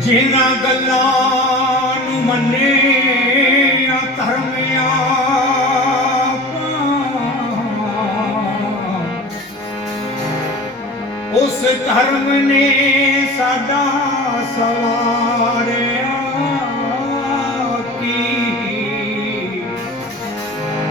ਜਿਨ੍ਹਾਂ ਗੱਲਾਂ ਨੂੰ ਮੰਨੇ ਧਰਮ ਆਪਾ। ਉਸ ਧਰਮ ਨੇ ਸਾਡਾ ਸਵਾਰਿਆ ਕੀ?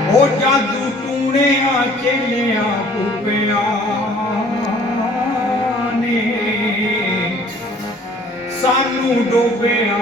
ਉਹ ਜਾਦੂ ਟੂਣਿਆ ਚੇਲਿਆ ਪੁਪਿਆ ਨੇ ਸਾਨੂੰ ਡੋਬਿਆ।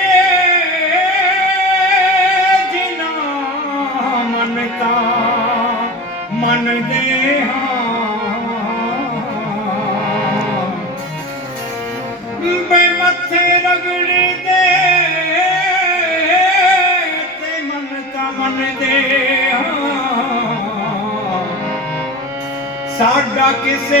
ਸਾਡਾ ਕਿਸੇ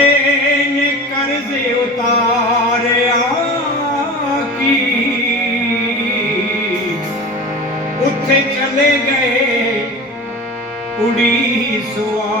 ਨੇ ਕਰਜ਼ੇ ਉਤਾਰਿਆ ਕੀ? ਉੱਥੇ ਚਲੇ ਗਏ ਉੜੀ ਸੁਆ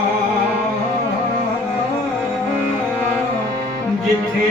ਜਿੱਥੇ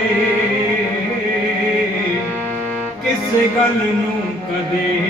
ਕਿਸ ਗੱਲ ਨੂੰ ਕਦੇ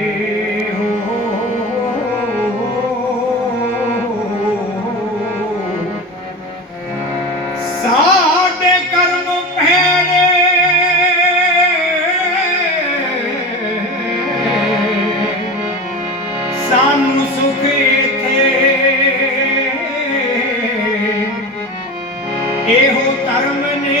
ਇਹੋ ਧਰਮ ਨੇ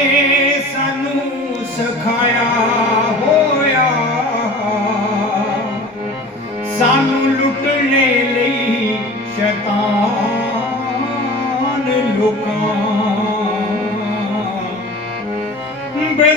ਸਾਨੂੰ ਸਿਖਾਇਆ ਹੋਇਆ? ਸਾਨੂੰ ਲੁੱਟਣੇ ਲਈ ਸ਼ੈਤਾਨ ਲੋਕਾਂ। ਬੇ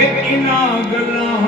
ਵੇ ਇਨਾਂ ਗੱਲਾਂ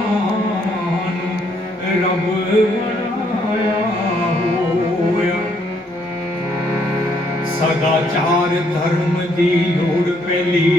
ਨੂੰ ਰੱਬ ਬਣਾਇਆ ਹੋਇਆ। ਸਦਾਚਾਰ ਧਰਮ ਦੀ ਲੋੜ ਪਹਿਲੀ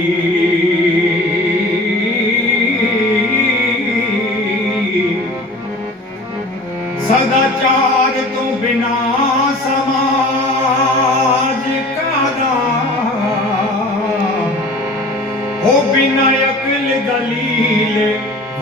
ਸਦਾਚਾਰ ਤੋਂ ਬਿਨਾ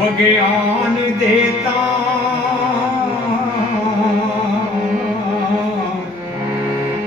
વગેઆન દેતા.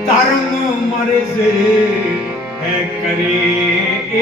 તરંગ મરજે હે કરે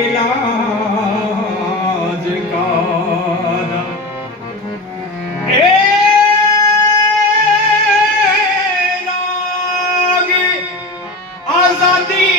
ઇલાજ કાદા એ લાગે આઝાદી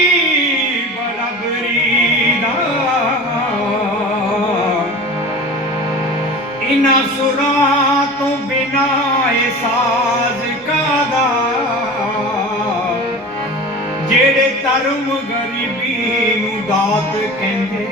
ਨੂੰ ਕਹਿੰਦੇ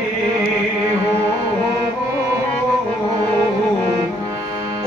ਹੋ।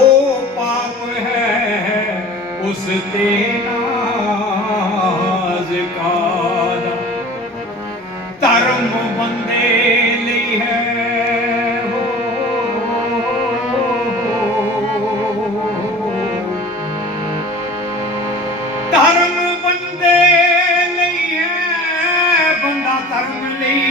ਉਹ ਪਾਪ ਹੈ ਉਸ ਤੇ ਨਾਜ਼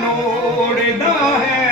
ਲੋੜਦਾ ਹੈ।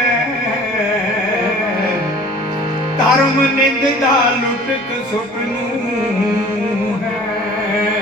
ਧਰਮ ਨਿੰਦ ਦਾ ਲੁਟਕ ਸੁਪਨੂ ਹੈ।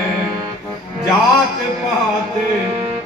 ਜਾਤ ਪਾਤ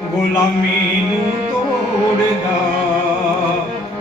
ਗੁਲਾਮੀ ਨੂੰ ਤੋੜਦਾ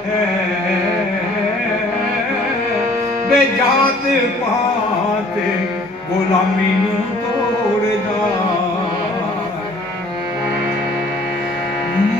ਹੈ। ਬੇ ਜਾਤ ਪਾਤ ਗੁਲਾਮੀ ਨੂੰ ਤੋੜਦਾ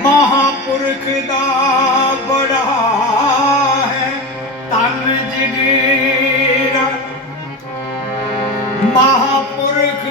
ਮਹਾ ਪੁਰਖ ਦਾ ਬੜਾ ਹੈ ਤਨ ਜਗੀਰਾ। ਮਹਾਪੁਰਖ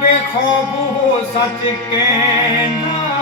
ਬੇਖੌਫ ਹੋ ਸੱਚ ਕਹਿੰਦਾ।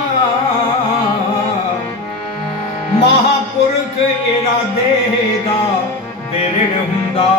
ਮਹਾਪੁਰਖ ਇਰਾਦੇ ਦਾ ਬਿਰੜ ਹੁੰਦਾ।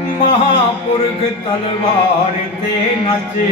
ਮਹਾਪੁਰਖ ਤਲਵਾਰ ਤੇ ਨੱਚੇ।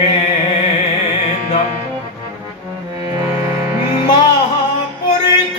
ਕਹਿੰਦਾ ਮਹਾਪੁਰਖ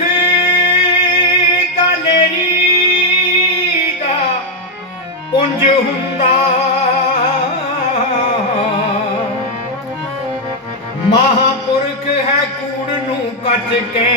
ਦਲੇਰੀ ਦਾ ਪੁੰਜ ਹੁੰਦਾ। ਮਹਾਪੁਰਖ ਹੈ ਕੂੜ ਨੂੰ ਕੱਟ ਕੇ।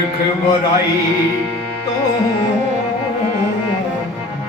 ਮਹਾਪੁਰਖ ਵਰਾਈ ਤੋਂ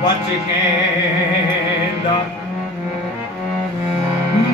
ਬਚ ਕਹਿੰਦਾ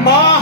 ਮਹਾਪੁਰਖ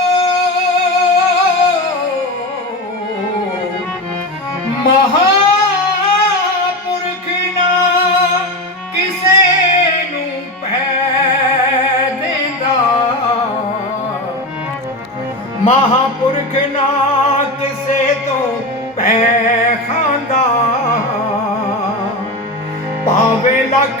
ਭਾਵੇਂ ਲੱਖ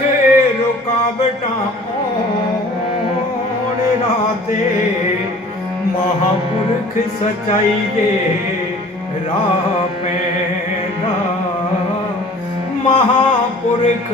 ਰੁਕਾਵਟਾਂ ਆਉਣ ਰਾਤੇ, ਮਹਾਪੁਰਖ ਸਚਾਈ ਦੇ ਰਾਹ ਪੈਂਦਾ। ਮਹਾਪੁਰਖ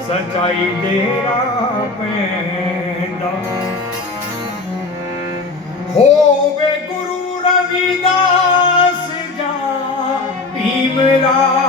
ਸਚਾਈ ਦੇ ਰਾਹ ਪੈਂਦਾ। ਹੋਵੇ ਗੁਰੂ ਰਵਿਦਾਸ ਜਾਂ ਭੀਮ ਰਾਓ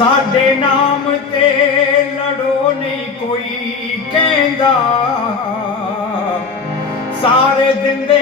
ਸਾਡੇ ਨਾਮ ਤੇ ਲੜੋ ਨਹੀਂ ਕੋਈ, ਕਹਿੰਦਾ। ਸਾਰੇ ਦਿੰਦੇ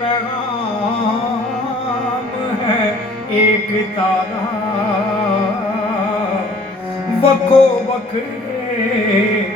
ਪੈਗਾਮ ਹੈ ਏਕਤਾ ਦਾ ਵੱਖੋ ਵੱਖਰੇ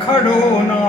ਖੜੋ ਨਾ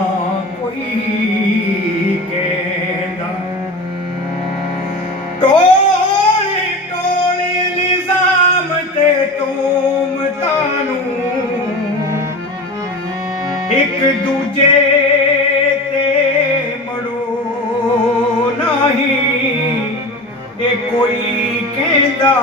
ਕਹਿੰਦਾ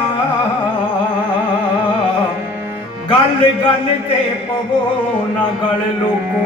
ਗੱਲ ਗੱਲ ਤੇ ਪਵੋ ਨਾ ਗਲ ਲੋਕੋ।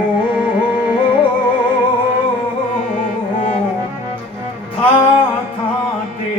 ਥਾਂ ਥਾਂ ਤੇ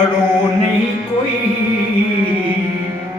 ਅੜੋ ਨਹੀਂ ਕੋਈ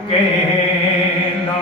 ਕਹਿਣਾ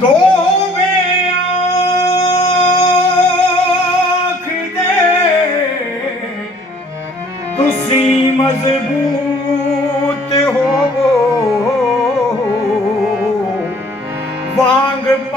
ਦੋਵੇਂ ਆਖਦੇ ਤੁਸੀਂ ਮਜ਼ਬੂਤ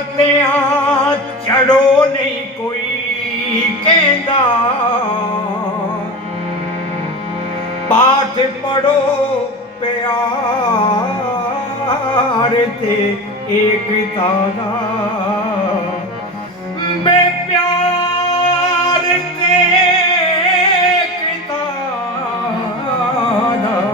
ਵਾਂਗ ਚੜੋ ਨਹੀਂ ਕੋਈ ਕਹਿੰਦਾ। ਪਾਠ ਪੜੋ ਪਿਆਰ ਤੇ ਏਕਤਾ ਦਾ।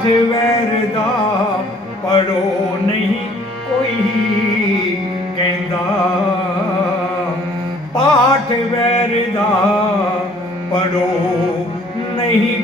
ਪਾਠ ਵੈਰ ਦਾ ਪੜੋ ਨਹੀਂ ਕੋਈ ਕਹਿੰਦਾ। ਪਾਠ ਵੈਰ ਦਾ ਪੜੋ ਨਹੀਂ